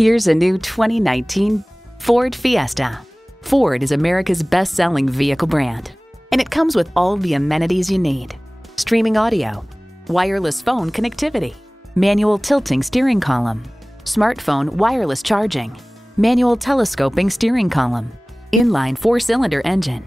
Here's a new 2019 Ford Fiesta. Ford is America's best-selling vehicle brand, and it comes with all the amenities you need. Streaming audio, wireless phone connectivity, manual tilting steering column, smartphone wireless charging, manual telescoping steering column, inline four-cylinder engine,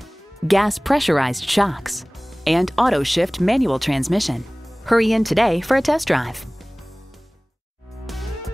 gas pressurized shocks, and auto shift manual transmission. Hurry in today for a test drive.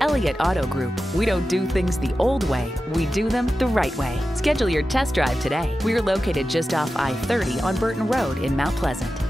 Elliott Auto Group. We don't do things the old way, we do them the right way. Schedule your test drive today. We're located just off I 30 on Burton Road in Mount Pleasant.